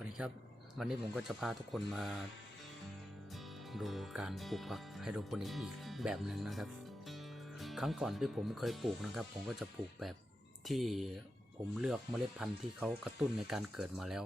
วัสดีครับ วันนี้ผมก็จะพาทุกคนมาดูการปลูกผักไฮโดรโปนิกอีกแบบหนึ่งนะครับ ครั้งก่อนที่ผมเคยปลูกนะครับ ผมก็จะปลูกแบบที่ผมเลือกเมล็ดพันธุ์ที่เขากระตุ้นในการเกิดมาแล้ว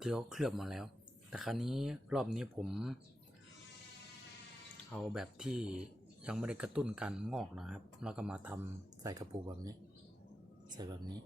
ที่เขาเคลือบมาแล้ว แต่ครั้นี้รอบนี้ผม เอาแบบที่ยังไม่ได้กระตุ้นการงอกนะครับ แล้วก็มาทำใส่กระปุกแบบนี้ ใส่แบบนี้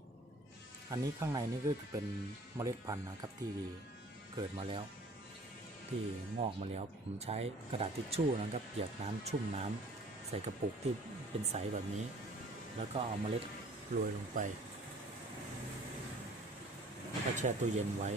อันนี้ข้างในนี่ก็จะเป็นเมล็ดพันธุ์นะครับที่เกิดมาแล้ว ที่งอกมาแล้วผมใช้กระดาษทิชชู่นะครับเปียกน้ำชุ่มน้ำใส่กระปุกที่เป็นใสแบบนี้ แล้วก็เอาเมล็ดโรยลงไปแล้วก็แช่ตู้เย็นไว้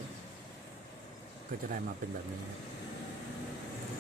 ก็จะได้มาเป็นแบบนี้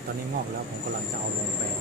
ตอนนี้งอกแล้วผมกำลังจะเอาลงแปลง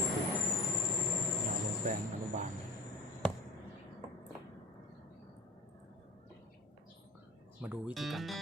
เอาลงแปลงอนุบาลเนี่ย มาดูวิธีการทำ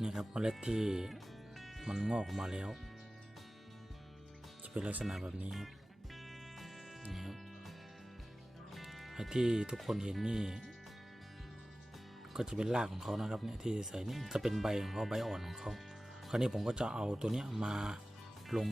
นี่ครับเมล็ดที่มันงอกออกมาแล้ว จะเป็นลักษณะแบบนี้ครับนี่ครับ ไอ้ที่ทุกคนเห็นนี่ ก็จะเป็นรากของเขานะครับเนี่ยที่ใส่นี่จะเป็นใบของเขาใบอ่อนของเขาคราวนี้ผมก็จะเอาตัวเนี้ยมาลง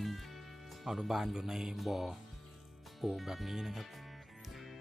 อนุบาลอยู่ในบ่อปลูกแบบนี้นะครับ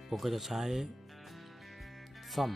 ผมก็จะใช้ซ่อม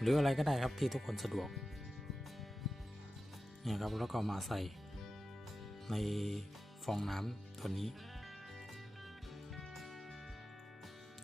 หรืออะไรก็ได้ครับที่ทุกคนสะดวกเนี่ยครับแล้วก็มาใส่ในฟองน้ำตัวนี้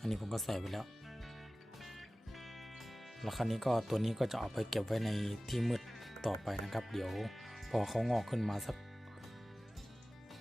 อันนี้ผมก็ใส่ไปแล้ว แล้วคราวนี้ก็ตัวนี้ก็จะเอาไปเก็บไว้ในที่มืดต่อไปนะครับ เดี๋ยวพอเขางอกขึ้นมาสัก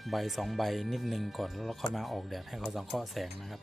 ใบสองใบนิดนึงก่อนแล้วค่อยมาออกแดดให้เขาสังเคราะห์แสงนะครับ